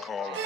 call.